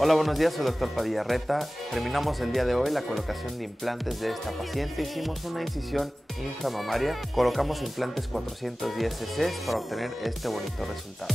Hola, buenos días, soy el doctor Padilla Reta. Terminamos el día de hoy la colocación de implantes de esta paciente. Hicimos una incisión inframamaria, colocamos implantes 410 cc para obtener este bonito resultado.